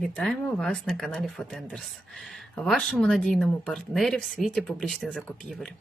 Вітаємо вас на каналі Фотендерс, вашому надійному партнері в світі публічних закупівель.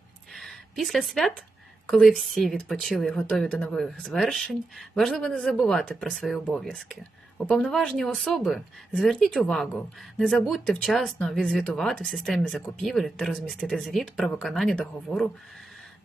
Після свят, коли всі відпочили і готові до нових звершень, важливо не забувати про свої обов'язки. Уповноважені особи, зверніть увагу, не забудьте вчасно відзвітувати в системі закупівель та розмістити звіт про виконання договору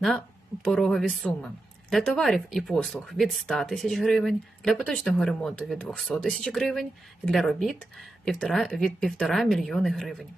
на порогові суми. Для товарів і послуг від 100 тисяч гривень, для поточного ремонту від 200 тисяч гривень, для робіт від 1,5 мільйони гривень.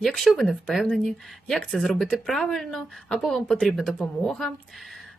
Якщо ви не впевнені, як це зробити правильно, або вам потрібна допомога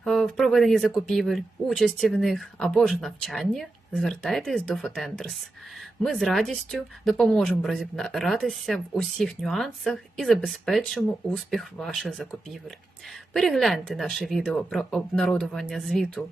в проведенні закупівель, участі в них або ж в навчанні, звертайтесь до Фотендерс. Ми з радістю допоможемо розібратися в усіх нюансах і забезпечимо успіх ваших закупівель. Перегляньте наше відео про обнародування звіту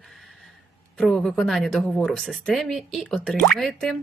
про виконання договору в системі і отримаєте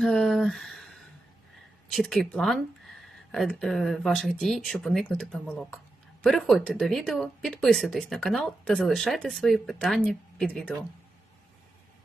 е, чіткий план е, е, ваших дій, щоб уникнути помилок. Переходьте до відео, підписуйтесь на канал та залишайте свої питання під відео.